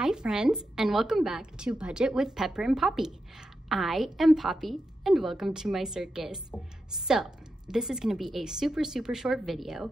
Hi friends, and welcome back to Budget with Pepper and Poppy. I am Poppy, and welcome to my circus. So, this is gonna be a super, super short video.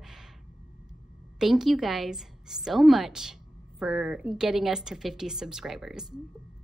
Thank you guys so much for getting us to 50 subscribers.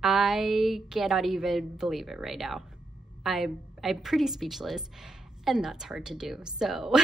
I cannot even believe it right now. I'm, I'm pretty speechless and that's hard to do. So,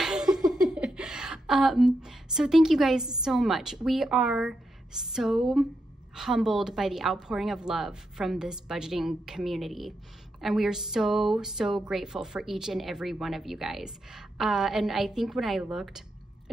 um, so thank you guys so much. We are so humbled by the outpouring of love from this budgeting community. And we are so, so grateful for each and every one of you guys. Uh, and I think when I looked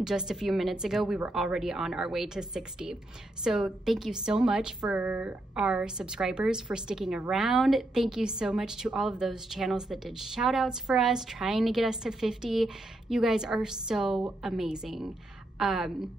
just a few minutes ago, we were already on our way to 60. So thank you so much for our subscribers for sticking around. Thank you so much to all of those channels that did shout outs for us, trying to get us to 50. You guys are so amazing. Um,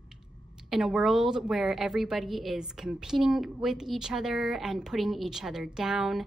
in a world where everybody is competing with each other and putting each other down,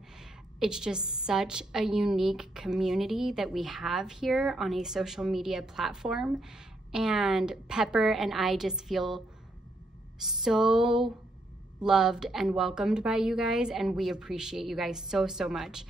it's just such a unique community that we have here on a social media platform. And Pepper and I just feel so loved and welcomed by you guys, and we appreciate you guys so, so much.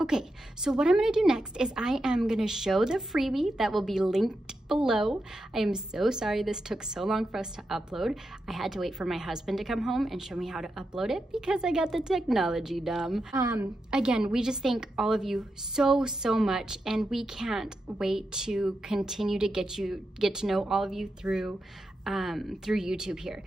Okay, so what I'm gonna do next is I am gonna show the freebie that will be linked below. I am so sorry this took so long for us to upload. I had to wait for my husband to come home and show me how to upload it because I got the technology dumb. Um, again, we just thank all of you so, so much and we can't wait to continue to get you, get to know all of you through, um, through YouTube here.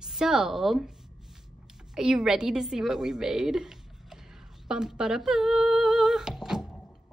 So, are you ready to see what we made? Bum, ba, da, ba.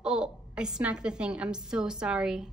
Oh, I smacked the thing. I'm so sorry.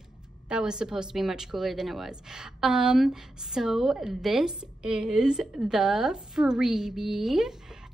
That was supposed to be much cooler than it was. Um, so this is the freebie.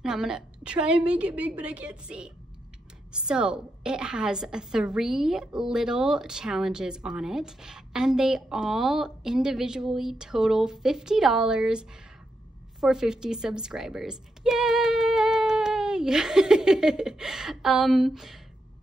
And I'm gonna try and make it big, but I can't see. So it has three little challenges on it and they all individually total $50 for 50 subscribers. Yay! um,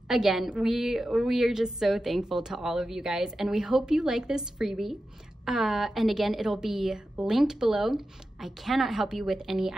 again, we, we are just so thankful to all of you guys and we hope you like this freebie. Uh, and again, it'll be linked below. I cannot help you with any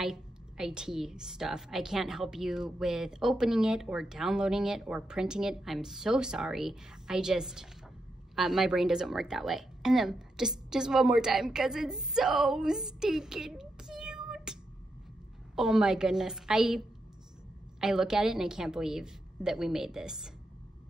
IT stuff. I can't help you with opening it or downloading it or printing it. I'm so sorry. I just, uh, my brain doesn't work that way. And then just, just one more time because it's so stinking cute. Oh my goodness. I, I look at it and I can't believe that we made this.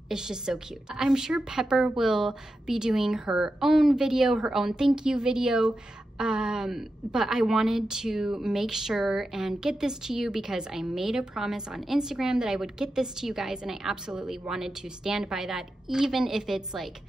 It's just so cute. I'm sure Pepper will be doing her own video, her own thank you video, um, but I wanted to make sure and get this to you because I made a promise on Instagram that I would get this to you guys and I absolutely wanted to stand by that even if it's like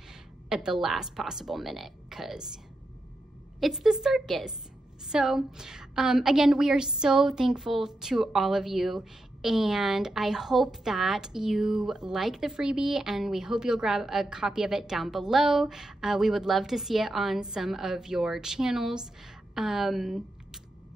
at the last possible minute because it's the circus. So um, again, we are so thankful to all of you and I hope that you like the freebie and we hope you'll grab a copy of it down below. Uh, we would love to see it on some of your channels. Um,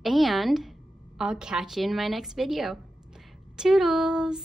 and I'll catch you in my next video. Toodles!